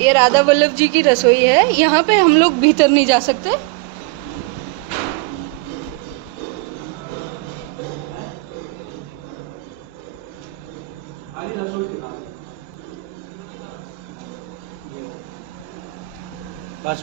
ये राधा वल्लभ जी की रसोई है। यहाँ पे हम लोग भीतर नहीं जा सकते।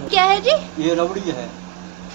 क्या है जी? ये रबड़ी है।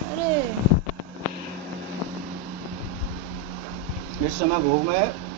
अरे। इस समय भोग में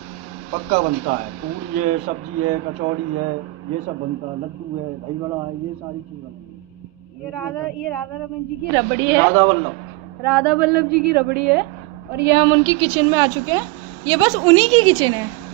पक्का बनता है। पूरी है सब्ज़ी है कचौड़ी है ये सब बनता है। लड्डू है दही बड़ा है ये सारी चीज़ बनती है। ये राधा ये राधा रमन जी की रबड़ी है है। राधा वल्लभ। राधा वल्लभ जी की रबड़ी है। और ये हम उनकी किचन में आ चुके हैं। ये बस उन्हीं की किचन है।